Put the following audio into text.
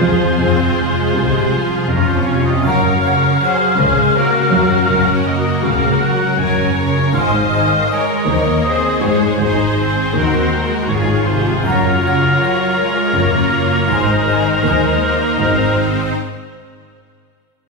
Música